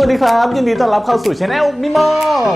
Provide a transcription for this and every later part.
วัสดีครับ ยินดีต้อนรับเข้าสู่ช anel มิโม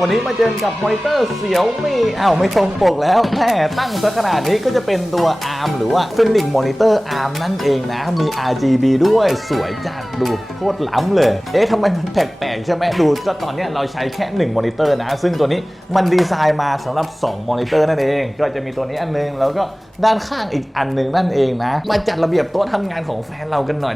วันนี้มาเจอกับมอนิเตอร์เสียวมีอ้าวไม่ตรงปกแล้วแหมตั้งซะขนาดนี้ก็จะเป็นตัว ARM หรือว่า Phoenix Monitor ARM นั่นเองนะ มี RGB ด้วยสวยจัดดูโคตรล้ำเลย เอ๊ะทำไมมันแปลกๆใช่ไหมดูก็ตอนนี้เราใช้แค่1มอนิเตอร์นะ ซึ่งตัวนี้มันดีไซน์มาสำหรับ2มอนิเตอร์นั่นเอง ก็จะมีตัวนี้อันนึงแล้วก็ด้านข้างอีกอันหนึงนั่นเองนะ มาจัดระเบียบโต๊ะทำงานของแฟนเรากันหน่อย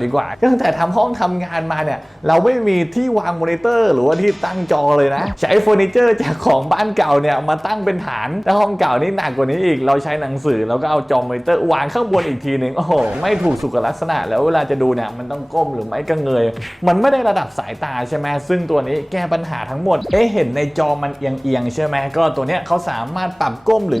ดีกว่าตั้งแต่ทำห้องทำงานมาเนี่ยเราไม่มีที่วางมอนิเตอร์หรือว่าที่ตั้งจอเลยนะ ใช้เฟอร์นิเจอร์จากของบ้านเก่าเนี่ยมาตั้งเป็นฐานแล้วห้องเก่านี่หนักกว่านี้อีก เราใช้หนังสือแล้วก็เอาจอมอนิเตอร์วางข้างบนอีกทีหนึ่งโอ้โหไม่ถูกสุขลักษณะ แล้วเวลาจะดูเนี่ยมันต้องก้มหรือไม่ก็เงย มันไม่ได้ระดับสายตาใช่ไหมซึ่งตัวนี้แก้ปัญหาทั้งหมดเอ๊ะเห็นในจอมันเอียงเอียงๆใช่ไหมก็ตัวเนี้ยเขาสามารถปรับก้มหรือ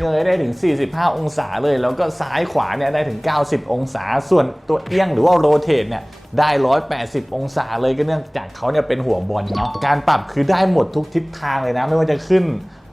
เงยได้ถึง 45 องศาเลย แล้วก็ซ้ายขวาเนี่ยได้ถึง 90 องศา ส่วนตัวเอียงหรือว่าโรเตทเนี่ย ได้ 180 องศาเลยก็เนื่องจากเขาเนี่ยเป็นหัวบอลเนาะการปรับคือได้หมดทุกทิศทางเลยนะ ไม่ว่าจะขึ้น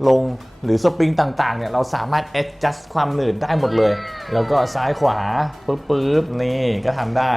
ลงหรือสปริงต่างๆเนี่ยเราสามารถ adjust ความหนืดได้หมดเลย แล้วก็ซ้ายขวาปึ๊บๆนี่ก็ทำได้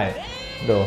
ดู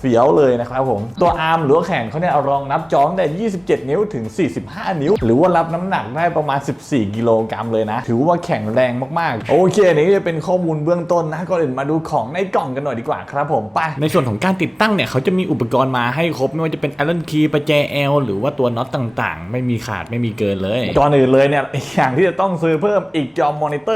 เฟี้ยวเลยนะครับผม ตัวอาร์มหรือว่าแขนเขาเนี่ยรองนับจอตั้งแต่27 นิ้วถึง 45 นิ้ว หรือว่ารับน้ำหนักได้ประมาณ 14 กิโลกรัมเลยนะ ถือว่าแข็งแรงมากๆ โอเคอันนี้จะเป็นข้อมูลเบื้องต้นนะก่อนอื่นมาดูของในกล่องกันหน่อยดีกว่าครับผมไปในส่วนของการติดตั้งเนี่ยเขาจะมีอุปกรณ์มาให้ครบไม่ว่าจะเป็น Allen key ประแจ L หรือว่าตัวน็อตต่างๆ ไม่มีขาดไม่มีเกินเลยก่อนอื่นเลยเนี่ยอย่างที่จะต้องซื้อเพิ่มอีกจอมอนิเตอ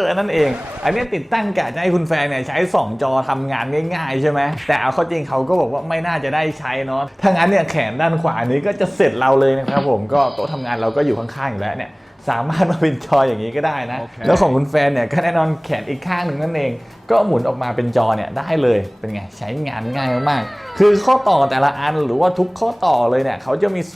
ร์นั่นเอง อันนี้ติดตั้งกะจะให้คุณแฟนเนี่ยใช้ 2 จอทำงานง่ายๆ ใช่ไหมแต่เอาเข้าจริงเขาก็บอกว่าไม่น่าจะได้ใช้เนาะถ้างั้นเนี่ยแขนด้านขวานี้ก็จะเสร็จเราเลยนะครับผมก็โต๊ะทำงานเราก็อยู่ข้างๆอยู่แล้วเนี่ยสามารถมาเป็นจออย่างนี้ก็ได้นะโอเคแล้วของคุณแฟนเนี่ยก็แน่นอนแขนอีกข้างหนึ่งนั่นเองก็หมุนออกมาเป็นจอเนี่ยได้เลยเป็นไงใช้งานง่ายมากๆคือข้อต่อแต่ละอันหรือว่าทุกข้อต่อเลยเนี่ยเขาจะมีส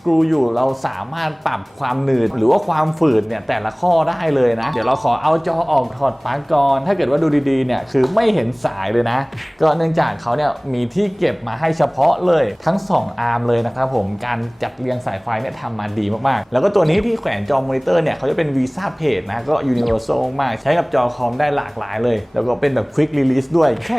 กรูอยู่เราสามารถปรับความหนืดหรือว่าความฝืดเนี่ยแต่ละข้อได้เลยนะ เดี๋ยวเราขอเอาจอออกถอดปลั๊กก่อน ถ้าเกิดว่าดูดีๆเนี่ยคือไม่เห็นสายเลยนะ ก็เนื่องจากเขาเนี่ยมีที่เก็บมาให้เฉพาะเลยทั้ง 2 อาร์มเลยนะครับผมการจัดเรียงสายไฟเนี่ยทำมาดีมากๆ แล้วก็ตัวนี้ที่แขวนจอมอนิเตอร์เนี่ยเขาจะเป็น Visa Page นะก็ Universal มากใช้กับจอคอมได้หลากหลายเลย แล้วก็เป็นแบบ Quick Release ด้วยแค่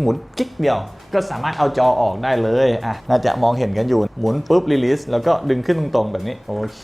หมุนกิ๊กเดียวก็สามารถเอาจอออกได้เลยอะน่าจะมองเห็นกันอยู่ หมุนปุ๊บ release แล้วก็ดึงขึ้นตรงๆ แบบนี้ โอเค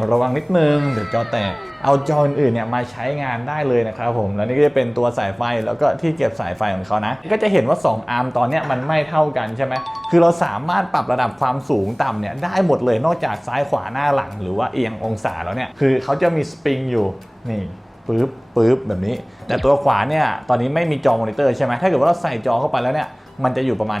ระวังนิดนึง เดี๋ยวจอแตก เอาจออื่นๆเนี่ยมาใช้งานได้เลยนะครับผม แล้วนี่ก็จะเป็นตัวสายไฟแล้วก็ที่เก็บสายไฟของเขานะ ก็จะเห็นว่า 2 อาร์มตอนเนี้ยมันไม่เท่ากันใช่ไหมคือเราสามารถปรับระดับความสูงต่ำเนี่ยได้หมดเลยนอกจากซ้ายขวาหน้าหลัง หรือว่าเอียงองศาแล้วเนี่ยคือเขาจะมีสปริงอยู่นี่ ปึ๊บปึ๊บแบบนี้ แต่ตัวขวาเนี่ยตอนนี้ไม่มีจอมอนิเตอร์ใช่ไหมถ้าเกิดว่าเราใส่จอเข้าไปแล้วเนี่ยมันจะอยู่ประมาณ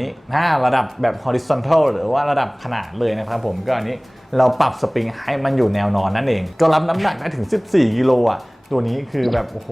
นี้หน้าระดับแบบ horizontal หรือว่าระดับขนาดเลยนะครับผมก็อันนี้เราปรับสปริงให้มันอยู่แนวนอนนั่นเอง ก็รับน้ำหนักได้ถึง 14 กิโลอะ ตัวนี้คือแบบ โอ้โห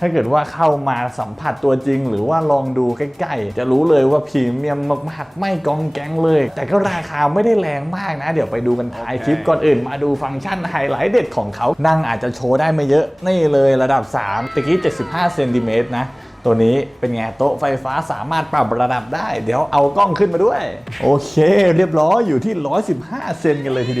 ถ้าเกิดว่าเข้ามาสัมผัสตัวจริง หรือว่าลองดูใกล้ๆ จะรู้เลยว่าพรีเมียมมากๆ ไม่กองแกงเลย แต่ก็ราคาไม่ได้แรงมากนะ เดี๋ยวไปดูกันท้ายคลิปก่อนอื่นมาดูฟังก์ชันไฮไลท์เด็ดของเขานั่งอาจจะโชว์ได้ไม่เยอะนี่เลยระดับ3ตะกี้75เซนติเมตรนะ ตัวนี้เป็นไงโต๊ะไฟฟ้าสามารถปรับระดับได้ เดี๋ยวเอากล้องขึ้นมาด้วย โอเค เรียบร้อยอยู่ที่ 115 เซนกันเลยทีเ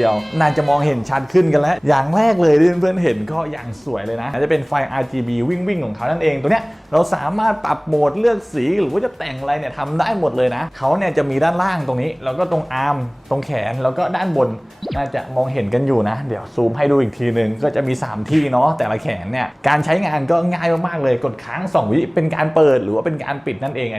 ดียว น่าจะมองเห็นชัดขึ้นกันแล้ว อย่างแรกเลยที่เพื่อนๆเห็นก็อย่างสวยเลยนะน่าจะเป็นไฟ RGB วิ่งวิ่งของเขานั่นเองตัวเนี้ยเราสามารถปรับโหมดเลือกสีหรือว่าจะแต่งอะไรเนี่ยทำได้หมดเลยนะเขาเนี่ยจะมีด้านล่างตรงนี้ แล้วก็ตรงอาร์มตรงแขนแล้วก็ด้านบนน่าจะมองเห็นกันอยู่นะ เดี๋ยวซูมให้ดูอีกทีหนึ่งก็จะมี 3 ที่เนาะแต่ละแขนเนี่ยการใช้งานก็ง่ายมากๆเลยกดค้าง 2 วิเป็นการเปิดหรือว่าเป็นการปิดนั่นเอง อั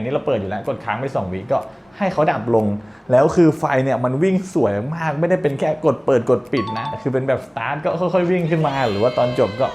นนี้เราเปิดอยู่แล้วกดค้างไป2วิก็ให้เขาดับลง แล้วคือไฟเนี่ยมันวิ่งสวยมากไม่ได้เป็นแค่กดเปิดกดปิดนะ คือเป็นแบบสตาร์ทก็ค่อยๆวิ่งขึ้นมา หรือว่าตอนจบก็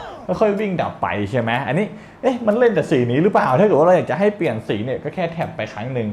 ค่อยๆวิ่งดับไปใช่ไหมอันนี้เอ๊ะมันเล่นแต่สีนี้หรือเปล่าถ้าเกิดว่าเราอยากจะให้เปลี่ยนสีเนี่ยก็แค่แท็บไปครั้งหนึ่ง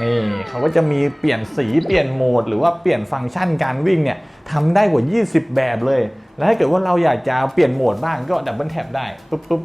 นี่เขาก็จะมีเปลี่ยนสีเปลี่ยนโหมด หรือว่าเปลี่ยนฟังก์ชันการวิ่งเนี่ยทำได้กว่า 20 แบบเลย แล้วถ้าเกิดว่าเราอยากจะเปลี่ยนโหมดบ้างก็ดับเบิลแท็บได้ปุ๊บปุ๊บ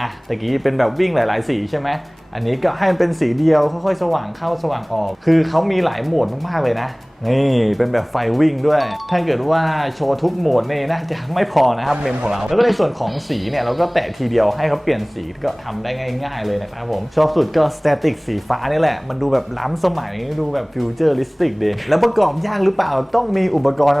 อะตะกี้เป็นแบบวิ่งหลาย ๆ สีใช่ไหมอันนี้ก็ให้มันเป็นสีเดียวค่อยๆ สว่างเข้าสว่างออก คือเขามีหลายโหมดมากๆเลยนะนี่เป็นแบบไฟวิ่งด้วย ถ้าเกิดว่าโชว์ทุกโหมดนี่น่าจะไม่พอนะครับเมมของเรา แล้วก็ในส่วนของสีเนี่ยเราก็แตะทีเดียวให้เขาเปลี่ยนสีก็ทำได้ง่าย ๆ เลยนะครับผม ชอบสุดก็สแตติกสีฟ้านี่แหละ มันดูแบบล้ำสมัยดูแบบฟิวเจอริสติกดีแล้วประกอบยากหรือเปล่าต้องมีอุปกรณ์อ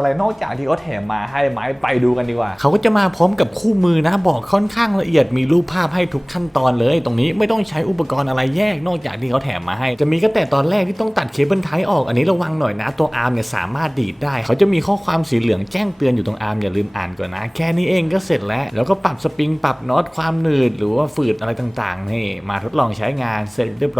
ะไรนอกจากที่เขาแถมมาให้ไหมไปดูกันดีกว่า เขาก็จะมาพร้อมกับคู่มือนะบอกค่อนข้างละเอียดมีรูปภาพให้ทุกขั้นตอนเลย ตรงนี้ไม่ต้องใช้อุปกรณ์อะไรแยกนอกจากที่เขาแถมมาให้ จะมีก็แต่ตอนแรกที่ต้องตัดเคเบิลไทป์ออกอันนี้ระวังหน่อยนะตัวตัวอาร์มเนี่ยสามารถดีดได้ เขาจะมีข้อความสีเหลืองแจ้งเตือนอยู่ตรงอาร์มอย่าลืมอ่านก่อนนะ แค่นี้เองก็เสร็จแล้ว แล้วก็ปรับสปริงปรับน็อตความหนืดหรือว่าฝืดอะไรต่างๆนี่มาทดลองใช้งานเสร็จเรียบ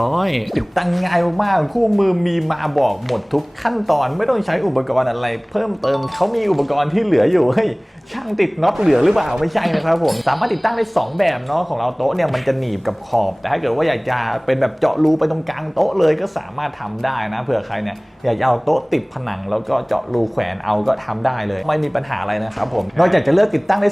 ร้อยติดตั้งง่ายมากคู่มือมีมาบอกหมดทุกขั้นตอนไม่ต้องใช้อุปกรณ์อะไร เพิ่มเติมเขามีอุปกรณ์ที่เหลืออยู่เฮ้ยช่างติดน็อตเหลือหรือเปล่าไม่ใช่นะครับผมสามารถติดตั้งได้ 2 แบบเนาะของเราโต๊ะเนี่ยมันจะหนีบกับขอบ แต่ถ้าเกิดว่าอยากจะเป็นแบบเจาะรูไปตรงกลางโต๊ะเลยก็สามารถทำได้นะเผื่อใครเนี่ยอยากจะเอาโต๊ะติดผนังแล้วก็เจาะรูแขวนเอาก็ทำได้เลย ไม่มีปัญหาอะไรนะครับผม นอกจากจะเลือกติดตั้งได้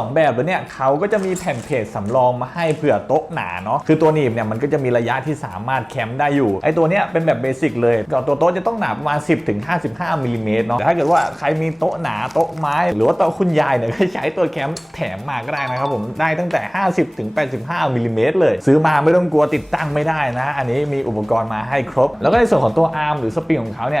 2 แบบแล้วเนี่ยเขาก็จะมีแผ่นเพจสำรองมาให้เผื่อโต๊ะหนาเนาะคือตัวหนีบเนี่ยมันก็จะมีระยะที่สามารถแคมได้อยู่ไอตัวเนี้ยเป็นแบบเบสิกเลยก็ตัวโต๊ะจะต้องหนาประมาณ 10ถึง55มิลลิเมตรเนาะแต่ถ้าเกิดว่าใครมีโต๊ะหนาโต๊ะไม้ หรือว่าโต๊ะคุณยายเนี่ยก็ใช้ตัวแคมแถมมาก็ได้นะครับผมได้ตั้งแต่ 50ถึง85มิลลิเมตรเลย ซื้อมาไม่ต้องกลัวติดตั้งไม่ได้นะ อันนี้มีอุปกรณ์มาให้ครบ แล้วก็ในส่วนของตัวอาร์มหรือสปริงของเขาเนี่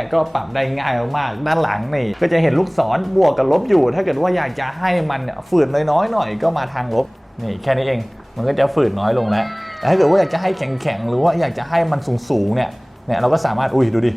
ยก็ปรับได้ง่ายมากๆด้านหลังนี่ก็จะเห็นลูกศรบวกกับลบอยู่ ถ้าเกิดว่าอยากจะให้มันเนี่ยฝืดน้อยๆหน่อยก็มาทางลบนี่แค่นี้เอง มันก็จะฝืดน้อยลงแล้วแต่ถ้าเกิดว่าอยากจะให้แข็งๆหรือว่าอยากจะให้มันสูงๆเนี่ยเนี่ยเราก็สามารถอุ้ยดูดิ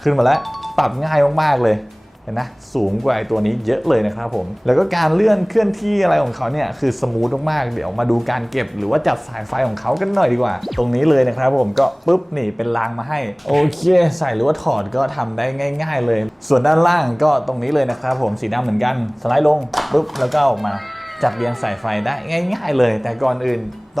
ขึ้นมาแล้วปรับง่ายมากๆเลย เห็นนะสูงกว่าไอ้ตัวนี้เยอะเลยนะครับผม แล้วก็การเลื่อนเคลื่อนที่อะไรของเขาเนี่ยคือสมูทมากๆ เดี๋ยวมาดูการเก็บหรือว่าจัดสายไฟของเขากันหน่อยดีกว่า ตรงนี้เลยนะครับผมก็ปุ๊บนี่เป็นรางมาให้ โอเคใส่หรือว่าถอดก็ทำได้ง่าย ๆ เลย ส่วนด้านล่างก็ตรงนี้เลยนะครับผมสีดำเหมือนกันสไลด์ลงปุ๊บแล้วก็ออกมาจับเรียงสายไฟได้ง่าย ๆ เลย แต่ก่อนอื่น ต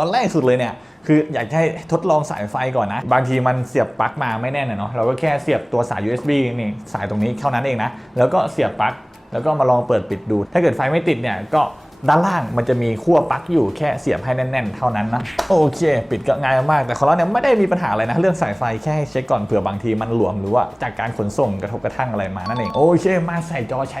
อนแรกสุดเลยเนี่ย คืออยากให้ทดลองสายไฟก่อนนะ บางทีมันเสียบปลั๊กมาไม่แน่นะเนาะเราก็แค่เสียบตัวสาย USB นี่สายตรงนี้เท่านั้นเองนะ แล้วก็เสียบปลั๊กแล้วก็มาลองเปิดปิดดู ถ้าเกิดไฟไม่ติดเนี่ยก็ ด้านล่างมันจะมีขั้วปลั๊กอยู่แค่เสียบให้แน่น ๆ เท่านั้นนะโอเค ปิดก็ง่ายมาก แต่ของเราเนี่ยไม่ได้มีปัญหาอะไรนะ เรื่องสายไฟแค่ให้เช็คก่อนเผื่อบางทีมันหลวมหรือว่าจากการขนส่งกระทบกระทั่งอะไรมานั่นเองโอเค มาใส่จอใช้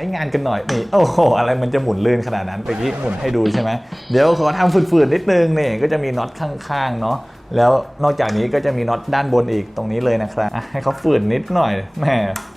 งานกันหน่อยนี่โอ้โหอะไรมันจะหมุนลื่นขนาดนั้นเมื่อกี้หมุนให้ดูใช่ไหมเดี๋ยวขอทำฝืดๆนิดนึงนี่ก็จะมีน็อตข้างๆเนาะแล้วนอกจากนี้ก็จะมีน็อตด้านบนอีกตรงนี้เลยนะครับให้เขาฝืนนิดหน่อยแหม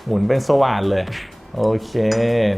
หมุนเป็นสว่านเลย โอเค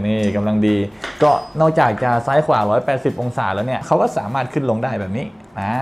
นี่กำลังดี ก็นอกจากจะซ้ายขวา 180 องศาแล้วเนี่ยเขาก็สามารถขึ้นลงได้แบบนี้อ่า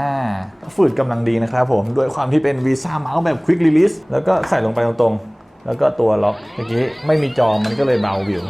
ฝืดกำลังดีนะครับผม ด้วยความที่เป็นวีซ่าเมาส์แบบ Quick Release แล้วก็ใส่ลงไปตรงๆ แล้วก็ตัวล็อกเมื่อกี้ไม่มีจอมันก็เลยเบาวิว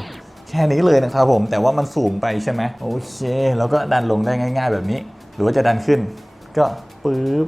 แค่นี้เลยนะครับผม แต่ว่ามันสูงไปใช่ไหมโอเค แล้วก็ดันลงได้ง่าย ๆ แบบนี้ หรือว่าจะดันขึ้น ก็ปึ๊บ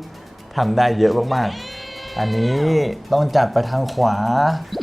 ทำได้เยอะมากๆ อันนี้ต้องจัดไปทางขวา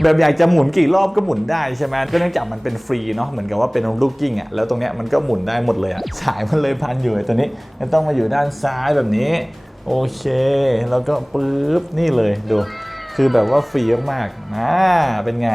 แบบอยากจะหมุนกี่รอบก็หมุนได้ใช่ไหมก็เนื่องจากมันเป็นฟรีเนาะเหมือนกับว่าเป็นลูกกิ้งอะแล้วตรงเนี้ยมันก็หมุนได้หมดเลยอะสายมันเลยพันอยู่ไอ้ตัวนี้ต้องมาอยู่ด้านซ้ายแบบนี้ โอเค แล้วก็ปึ๊บนี่เลยดู คือแบบว่าฟรีมากๆอ่าเป็นไง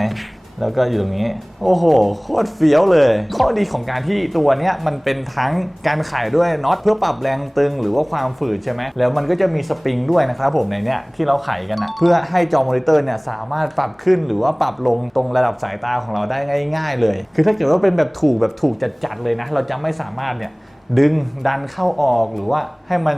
แล้วก็อยู่ตรงนี้ โอ้โห โคตรเฟี้ยวเลย ข้อดีของการที่ตัวเนี้ยมันเป็นทั้งการขายด้วยน็อตเพื่อปรับแรงตึงหรือว่าความฝืดใช่ไหม แล้วมันก็จะมีสปริงด้วยนะครับผมในเนี้ยที่เราไขกันนะเพื่อให้จอมอนิเตอร์เนี่ยสามารถปรับขึ้นหรือว่าปรับลงตรงระดับสายตาของเราได้ง่าย ๆ เลย คือถ้าเกิดว่าเป็นแบบถูกแบบถูกจัดๆเลยนะ เราจะไม่สามารถเนี่ยดึงดันเข้าออกหรือว่าให้มัน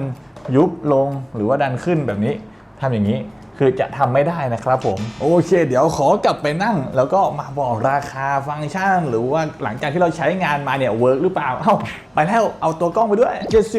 ยุบลงหรือว่าดันขึ้นแบบนี้ทำอย่างนี้ คือจะทำไม่ได้นะครับผม โอเค เดี๋ยวขอกลับไปนั่ง แล้วก็มาบอกราคาฟังก์ชัน หรือว่าหลังจากที่เราใช้งานมาเนี่ยเวิร์กหรือเปล่า เอ้าไปแล้วเอาตัวกล้องไปด้วย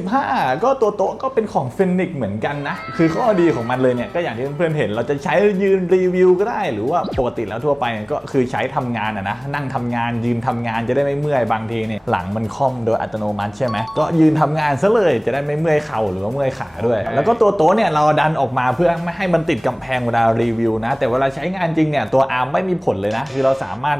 75 ก็ตัวโต๊ะก็เป็นของเฟนิกเหมือนกันนะ คือข้อดีของมันเลยเนี่ยก็อย่างที่เพื่อนๆเห็น เราจะใช้ยืนรีวิวก็ได้ หรือว่าปกติแล้วทั่วไปก็คือใช้ทำงานอะนะนั่งทำงานยืนทำงานจะได้ไม่เมื่อยบางทีเนี่ยหลังมันค่อมโดยอัตโนมัติใช่ไหมก็ยืนทำงานซะเลยจะได้ไม่เมื่อยเข่าหรือว่าเมื่อยขาด้วย แล้วก็ตัวโต๊ะเนี่ยเราดันออกมาเพื่อไม่ให้มันติดกำแพงเวลารีวิวนะ แต่เวลาใช้งานจริงเนี่ยตัวอาร์มไม่มีผลเลยนะ คือเราสามารถ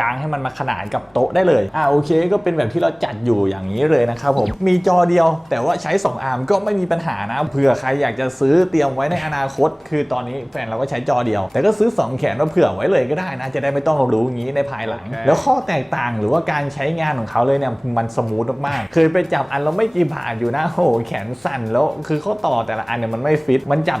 กางให้มันมาขนานกับโต๊ะได้เลยอ่าโอเค ก็เป็นแบบที่เราจัดอยู่อย่างนี้เลยนะครับผมมีจอเดียว แต่ว่าใช้ 2 อาร์มก็ไม่มีปัญหานะเผื่อใครอยากจะซื้อเตรียมไว้ในอนาคต คือตอนนี้แฟนเราก็ใช้จอเดียว แต่ก็ซื้อ 2 แขนมาเผื่อไว้เลยก็ได้นะจะได้ไม่ต้องรู้อย่างนี้ในภายหลัง แล้วข้อแตกต่างหรือว่าการใช้งานของเขาเลยเนี่ยมันสมูทมากๆเคยไปจับอันเราไม่กี่บาทอยู่นะโอ้โหแขนสั่นแล้วคือข้อต่อแต่ละอันเนี่ยมันไม่ฟิตมันจับ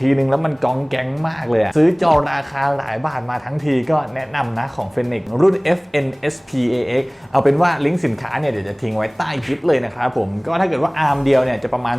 ทีนึงแล้วมันกองแก๊งมากเลยซื้อจอราคาหลายบาทมาทั้งทีก็แนะนำนะของ Fenix รุ่น FNSPAX เอาเป็นว่าลิงก์สินค้าเนี่ยเดี๋ยวจะทิ้งไว้ใต้คลิปเลยนะครับผมก็ถ้าเกิดว่าอาร์มเดียวเนี่ยจะประมาณ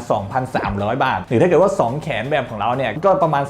2,300 บาท หรือถ้าเกิดว่า 2 แขนแบบของเราเนี่ยก็ประมาณ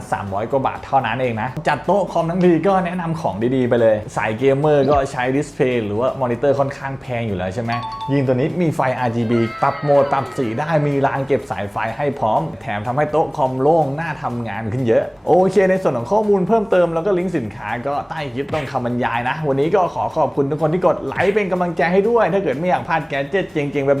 3,300 กว่าบาทเท่านั้นเองนะ จัดโต๊ะคอมทั้งทีก็แนะนำของดีๆไปเลย สายเกมเมอร์ก็ใช้ดิสเพย์หรือว่ามอนิเตอร์ค่อนข้างแพงอยู่แล้วใช่ไหมยิงตัวนี้มีไฟ RGB ปรับโหมดปรับสีได้มีรางเก็บสายไฟให้พร้อม แถมทำให้โต๊ะคอมโล่งน่าทำงานขึ้นเยอะโอเคในส่วนของข้อมูลเพิ่มเติมแล้วก็ลิงก์สินค้าก็ใต้คลิปต้องคำบรรยายนะ วันนี้ก็ขอขอบคุณทุกคนที่กดไลค์เป็นกำลังใจให้ด้วย ถ้าเกิดไม่อยากพลาดแกเจ็ตเจ๋งๆแบบ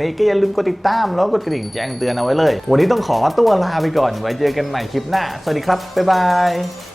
นี้ก็อย่าลืมกดติดตามแล้วกดกระดิ่งแจ้งเตือนเอาไว้เลย วันนี้ต้องขอตัวลาไปก่อนไว้เจอกันใหม่คลิปหน้า สวัสดีครับบ๊ายบาย